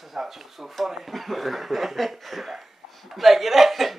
This is actually so funny. Right, you ready?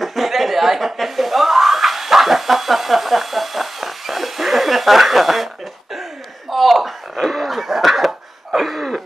you ready, aye? Ah! oh!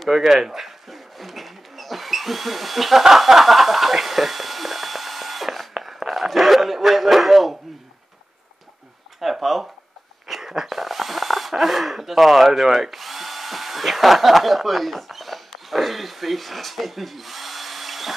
Go again. wait, wait, wait, whoa. Hey, pal. Oh, it didn't work. Please. I should his face changes.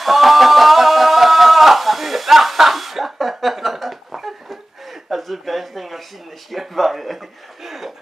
That's the best thing I've seen this year, by the way.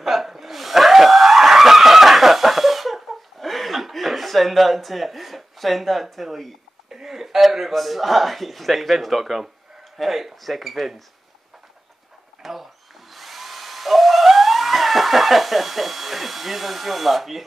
send that to, send that to like. Everybody. Secondvids.com. Right. Secondvids. Oh. you don't feel Matthew.